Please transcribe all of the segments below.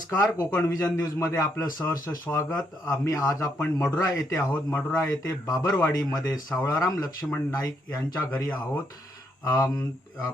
नमस्कार कोकण विजन न्यूजमध्ये आपलं सहर्ष स्वागत. आम्ही आज आपण मडुरा येथे आहोत. मडुरा येथे बाबरवाडीमध्ये सावळाराम लक्ष्मण नाईक यांच्या घरी आहोत.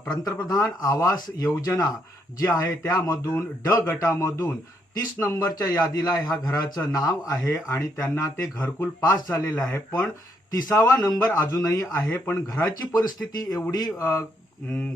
पंतप्रधान आवास योजना जी आहे त्यामधून ड गटामधून तीस नंबरच्या यादीला ह्या घराचं नाव आहे आणि त्यांना ते घरकुल पास झालेलं आहे. पण तिसावा नंबर अजूनही आहे पण घराची परिस्थिती एवढी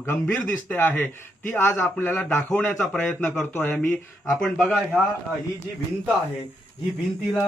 गंभीर दिसते आहे ती आज आपल्याला दाखवण्याचा प्रयत्न करतो आहे मी. आपण बघा ह्या ही जी भिंत आहे ही भिंतीला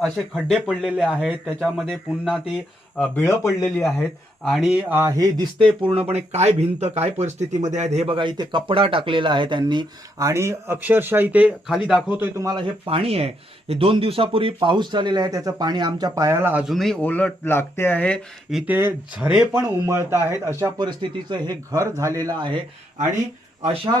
असे खड्डे पडलेले आहेत. त्याच्यामध्ये पुन्हा ती बिळं पडलेली आहेत. आणि हे दिसते पूर्णपणे काय भिंत काय परिस्थितीमध्ये आहेत. हे बघा इथे कपडा टाकलेला आहे त्यांनी. आणि अक्षरशः इथे खाली दाखवतोय तुम्हाला हे पाणी आहे. हे दोन दिवसापूर्वी पाऊस झालेला आहे. त्याचं पाणी आमच्या पायाला अजूनही ओलट लागते आहे. इथे झरे पण उमळत आहेत. अशा परिस्थितीचं हे घर झालेलं आहे. आणि अशा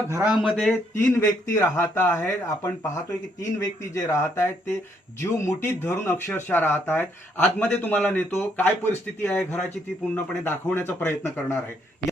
घरामध्ये तीन व्यक्ती राहत आहेत. आपण पाहतोय की तीन व्यक्ती जे राहत आहेत ते जीव मुठीत धरून अक्षरशः राहत आहेत. आतमध्ये तुम्हाला नेतो काय परिस्थिती आहे घराची ती पूर्णपणे दाखवण्याचा प्रयत्न करणार आहे.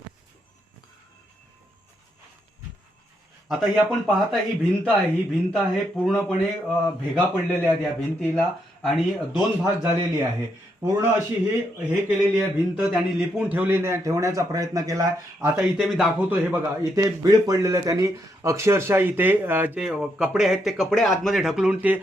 आता ही आपण पाहता ही भिंत आहे. ही भिंत आहे पूर्णपणे भेगा पडलेल्या आहेत या भिंतीला. आणि दोन भाग झालेली आहे. पूर्ण अशी ही हे केलेली आहे भिंत त्यांनी लिपून ठेवलेली ठेवण्याचा प्रयत्न केला आहे. आता इथे मी दाखवतो हे बघा इथे बीळ पडलेलं आहे त्यांनी. अक्षरशः इथे जे कपडे आहेत ते कपडे आतमध्ये ढकलून ते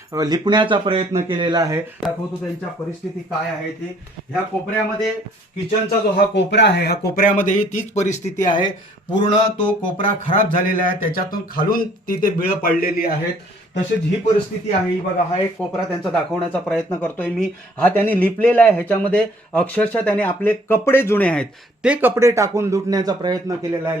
लिपण्याचा प्रयत्न केलेला आहे. दाखवतो त्यांच्या परिस्थिती काय आहे ती. ह्या कोपऱ्यामध्ये किचनचा जो हा कोपरा आहे ह्या कोपऱ्यामध्येही तीच परिस्थिती आहे. पूर्ण तो कोपरा खराब झालेला आहे. त्याच्यातून खालून तिथे बिळं पडलेली आहेत. तसेच ही परिस्थिती आहे. ही बघा हा एक कोपरा त्यांचा दाखवण्याचा प्रयत्न करतोय मी. हा त्यांनी लिपलेला आहे. ह्याच्यामध्ये अक्षरशः त्याने आपले कपडे जुने आहेत. ते कपडे टाकून लुटण्याचा प्रयत्न केलेला आहे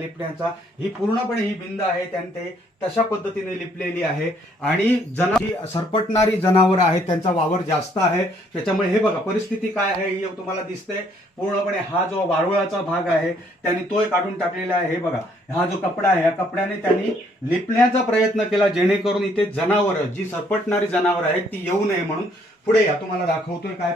लिपण्याचा. ही पूर्णपणे ही भिंत आहे. त्याने ते तशा पद्धतीने लिपलेली आहे. आणि जना जी सरपटणारी जनावरं आहेत त्यांचा वावर जास्त आहे. त्याच्यामुळे हे बघा परिस्थिती काय आहे ही तुम्हाला दिसते पूर्णपणे हा जो वारुळाचा भाग आहे त्यांनी तोय काढून टाकलेला आहे. हे बघा हा जो कपडा आहे या कपड्याने त्यांनी लिपण्याचा प्रयत्न केला जेणेकरून इथे जनावरं जी सरपटणारी जनावरं आहेत ती येऊ नये म्हणून पुढे या. तुम्हाला दाखवतोय काय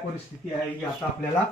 परिस्थिती आहे ही आता आपल्याला.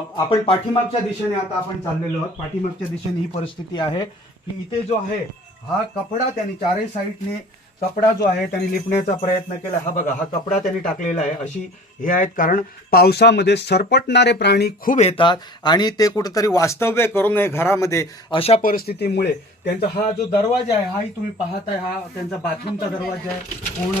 आपण पाठीमागच्या दिशेने आता आपण चाललेलो आहोत. पाठीमागच्या दिशेने ही परिस्थिती आहे की इथे जो आहे हा कपडा त्यांनी चारही साईडने कपडा जो आहे त्यांनी लिपण्याचा प्रयत्न केला. हा बघा हा कपडा त्यांनी टाकलेला आहे. अशी हे आहेत कारण पावसामध्ये सरपटणारे प्राणी खूप येतात आणि ते कुठेतरी वास्तव्य करू नये घरामध्ये अशा परिस्थितीमुळे. त्यांचा हा जो दरवाजा आहे हाही तुम्ही पाहताय हा त्यांचा बाथरूमचा दरवाजा आहे. पूर्ण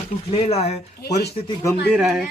तुटलेला आहे. परिस्थिती गंभीर आहे.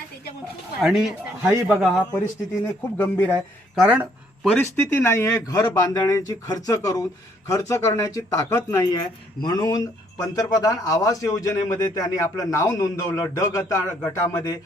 आणि हाही बघा हा परिस्थितीने खूप गंभीर आहे. कारण परिस्थिती नाही आहे घर बांधण्याची खर्च करून खर्च करण्याची ताकद नाही आहे म्हणून पंतप्रधान आवास योजनेमध्ये त्यांनी आपलं नाव नोंदवलं. ड गटा गटामध्ये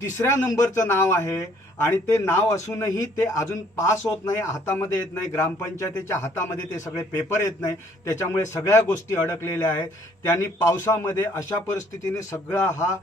तिसऱ्या नंबरचं नाव आहे. आणि ते नाव असूनही ते अजून पास होत नाही हातामध्ये येत नाही ग्रामपंचायतीच्या हातामध्ये ते सगळे पेपर येत नाही. त्याच्यामुळे सगळ्या गोष्टी अडकलेल्या आहेत. त्यांनी पावसामध्ये अशा परिस्थितीने सगळा हा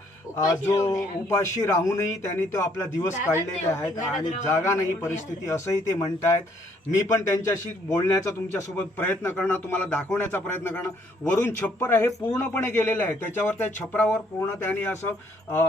जो उपाशी राहूनही त्यांनी तो आपला दिवस काढलेले आहेत होती, आणि जागा नाही. परिस्थिती असंही ते म्हणतायत. मी पण त्यांच्याशी बोलण्याचा तुमच्यासोबत प्रयत्न करणार तुम्हाला दाखवण्याचा प्रयत्न करणार. वरून छप्पर आहे पूर्णपणे गेलेलं आहे त्याच्यावर त्या छपरावर पूर्ण त्यांनी असं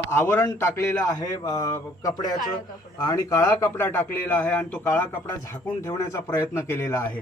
आवरण टाकलेलं आहे कपड्याचं. आणि काळा कपडा टाकलेला आहे आणि तो काळा कपडा झाकून ठेवण्याचा प्रयत्न केलेला आहे.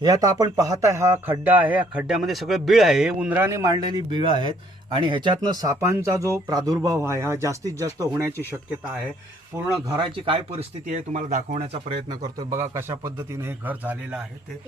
हे आता आपण पाहताय हा खड्डा आहे. या खड्ड्यामध्ये सगळं बीळ आहे. हे उंदराने मांडलेली बीळ आहेत आणि ह्याच्यातनं सापांचा जो प्रादुर्भाव आहे हा जास्तीत जास्त होण्याची शक्यता आहे. पूर्ण घराची काय परिस्थिती आहे तुम्हाला दाखवण्याचा प्रयत्न करतोय. बघा कशा पद्धतीने हे घर झालेलं आहे ते.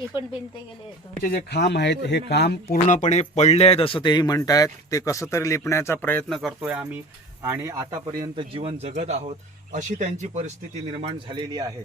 जे खांब आहेत हे काम पूर्णपणे पडले आहेत असं तेही म्हणतायत. ते कसं तरी लिपण्याचा प्रयत्न करतोय आम्ही. आणि आतापर्यंत जीवन जगत आहोत. अशी त्यांची परिस्थिती निर्माण झालेली आहे.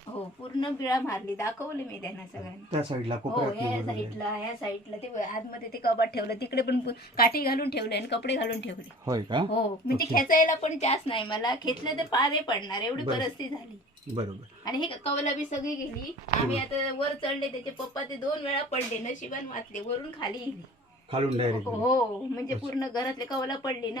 हो पूर्ण बिळा मारली. दाखवली मी त्यांना सगळ्यांना. त्या साईडला हो कोपऱ्यात या निवडलेलं आहे. साईडला या साईडला ते आतमध्ये ते कपाट ठेवलं. तिकडे पण पु- काठी घालून ठेवले आणि कपडे घालून ठेवले. होय का? हो म्हणजे ओके. खेचायला पण जास्त नाही. मला खेचले तर पारे पडणार. एवढी बरं. परिस्थिती झाली. बरोबर. आणि हे कवला बी सगळी गेली. आम्ही आता वर चढले. त्याचे पप्पा ते दोन वेळा पडले. नशिबान वाचले. वरून खाली गेली. खालून डायरेक्ट हो म्हणजे पूर्ण घरातले कवला पडले ना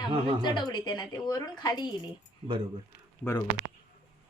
हा, म्हणून हा, हा. चढवले त्यांना ते वरून खाली गेले. बरोबर बरोबर.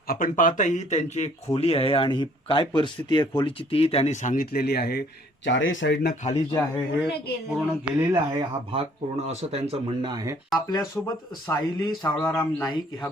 आपण पाहता ही त्यांची एक खोली आहे आणि ही काय परिस्थिती आहे खोलीची ती त्यांनी सांगितलेली आहे. चारही साईडनं खाली जे आहे हे पूर्ण गेलेलं. पूर्ण आहे. गेलेला आहे हा भाग पूर्ण असं त्यांचं म्हणणं आहे. आपल्यासोबत सायली सावळाराम नाईक ह्या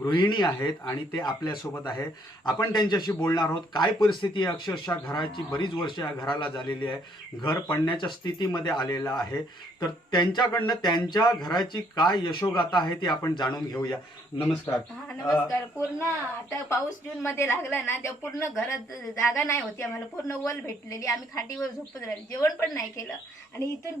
गृहिणी आहेत आणि ते आपल्यासोबत आहे. आपण त्यांच्याशी बोलणार आहोत काय परिस्थिती आहे? अक्षरशः घराची बरीच वर्ष या घराला झालेली आहे. घर पडण्याच्या स्थितीमध्ये आलेलं आहे. तर त्यांच्याकडनं त्यांच्या घराची काय यशोगाथा आहे ती आपण जाणून घेऊया. नमस्कार. हा नमस्कार. पूर्ण आता पाऊस जून मध्ये लागला ना तेव्हा पूर्ण घरात जागा नाही होती. आम्हाला पूर्ण वल भेटलेली. आम्ही खाटीवर झोपत राहिले. जेवण पण नाही केलं. आणि इथून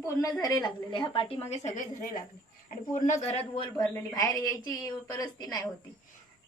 पूर्ण झरे लागलेले. ह्या पाठीमागे सगळे झरे लागले. आणि पूर्ण घरात वल भरलेली. बाहेर यायची परिस्थिती नाही होती.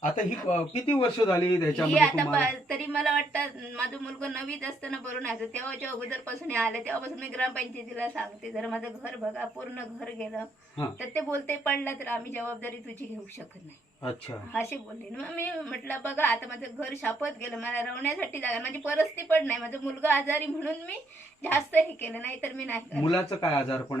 आता ही अ, किती वर्ष झाली ही त्याच्यामध्ये आता तुम्हाला? पा- तरी मला वाटतं माझं मुलगा नवीत असताना भरून आहे तेव्हाच्या अगोदरपासून हे आले तेव्हापासून मी ग्रामपंचायतीला सांगते जर माझं घर बघा पूर्ण घर गेलं. हा. तर ते बोलते पडलं तर आम्ही जबाबदारी तुझी घेऊ शकत नाही. अच्छा. असे बोलले. मग मी म्हटलं बघा आता माझं घर शापत गेलं मला रवण्यासाठी जागा माझी परिस्थिती पण नाही. माझा मुलगा आजारी म्हणून मी जास्त हे केलं नाही तर मी नाही. मुलाचं काय आजारपण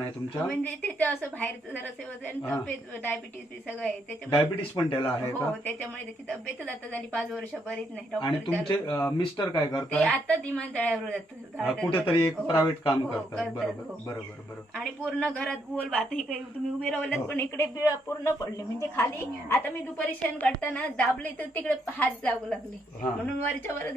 आहे तुमच्या? म्हणजे त्याचं असं बाहेरचं जरासे वजन हा. तब्येत डायबिटीस सगळं आहे. त्याच्यामुळे डायबिटीस पण त्याला आहे हो का? त्याच्यामुळे त्याची तब्येतच आता झाली पाच वर्ष बरीच नाही आणि डॉक्टर तुमचे अ, मिस्टर काय ते करतात आता विमानतळावर अ. कुठेतरी एक हो. प्रायव्हेट काम हो, करतात बरोबर हो. बरोबर बरोबर आणि पूर्ण घरात बोल आता ही काही तुम्ही उभे राहिलात हो. पण इकडे बिळ पूर्ण पडले म्हणजे खाली आता मी दुपारी शेण काढताना दाबले तर तिकडे हात जाऊ लागले हा. म्हणून वरच्या वरच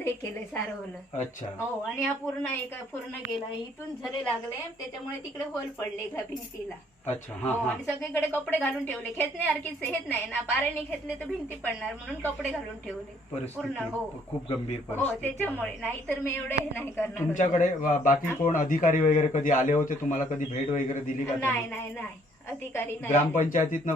हे केलंय सारवलं अच्छा हो आणि हा पूर्ण एका पूर्ण गेला इथून झरे लागले त्याच्यामुळे तिकडे होल पडले ह्या भिंतीला अच्छा हा हो हा. आणि सगळीकडे कपडे घालून ठेवले. खेचण्यासारखी सेहत नाही ना. पाऱ्याने खेचले तर भिंती पडणार. म्हणून कपडे घालून ठेवले. पूर्ण हो. खूप गंभीर हो परिस्थिती. त्याच्यामुळे. नाही तर मी एवढे हे नाही करणार तुमच्याकडे बाकी कोण अधिकारी वगैरे कधी आले होते? तुम्हाला कधी भेट वगैरे दिली का नाही? नाही नाही. अधिकारी नाही ग्रामपंचायतीतनं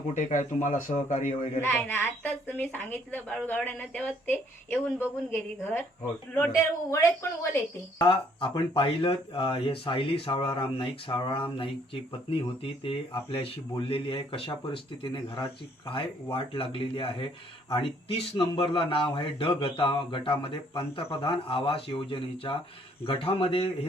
कुठे काय तुम्हाला सहकार्य वगैरे नाही काय? ना आताच तुम्ही सांगितलं बाळूगावड्यांना तेव्हा ते येऊन बघून गेली घर. हो लोटे वळेत पण येते आता आपण पाहिलं अ, हे सायली सावळाराम नाईक सावळाराम नाईकची पत्नी होती ते आपल्याशी बोललेली आहे कशा परिस्थितीने घराची काय वाट लागलेली आहे? आणि तीस नंबरला नाव आहे ड गटा गटामध्ये पंतप्रधान आवास योजनेच्या गटामध्ये हे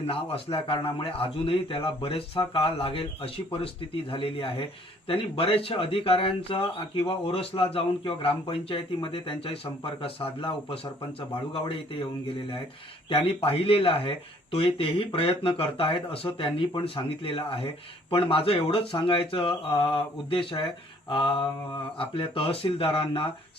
नाव असल्या कारणामुळे अजूनही त्याला बरेचसा काळ लागेल अशी परिस्थिती झालेली आहे. त्यांनी बऱ्याचशा अधिकाऱ्यांचा किंवा ओरसला जाऊन किंवा ग्रामपंचायतीमध्ये त्यांच्याशी संपर्क साधला. उपसरपंच बाळूगावडे इथे येऊन गेलेले आहेत. त्यांनी पाहिलेलं आहे. तो तेही प्रयत्न करतायत असं त्यांनी पण सांगितलेलं आहे. पण माझं एवढंच सांगायचं उद्देश आहे आपल्या तहसीलदारांना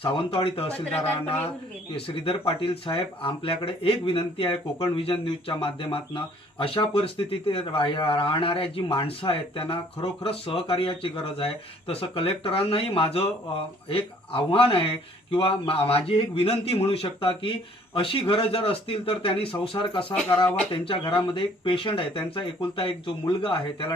सावंतवाडी तहसीलदारांना श्रीधर पाटील साहेब आपल्याकडे एक विनंती आहे कोकण विजन न्यूजच्या माध्यमातून. अशा परिस्थितीत रा- राहणाऱ्या जी माणसं आहेत त्यांना खरोखरच सहकार्याची गरज आहे. तसं कलेक्टरांनाही माझं एक आव्हान आहे किंवा मा- माझी एक विनंती म्हणू शकता की अशी घरं जर असतील तर त्यांनी संसार कसा करावा त्यांच्या घरामध्ये एक पेशंट आहे त्यांचा एकुलता एक जो मुलगा आहे त्याला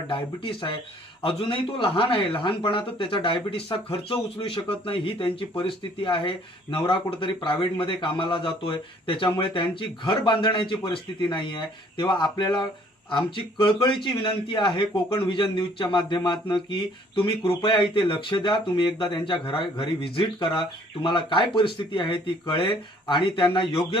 डायबिटीस आहे. अजूनही तो लहान आहे लहानपणातच त्याचा डायबिटीसचा खर्च उचलू शकत नाही ही त्यांची परिस्थिती आहे. नवरा कुठेतरी प्रायव्हेटमध्ये कामाला जातोय त्याच्यामुळे त्यांची घर बांधण्याची परिस्थिती नाही आहे तेव्हा आपल्याला आमची कळकळीची विनंती आहे कोकण विजन न्यूजच्या माध्यमातून की तुम्ही कृपया इथे लक्ष द्या तुम्ही एकदा त्यांच्या घरा घरी व्हिजिट करा तुम्हाला काय परिस्थिती आहे ती कळेल आणि त्यांना योग्य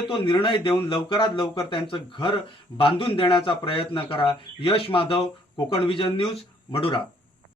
तो निर्णय देऊन लवकरात लवकर त्यांचं घर बांधून देण्याचा प्रयत्न करा. Yash Madhav Konkan vision news Madura.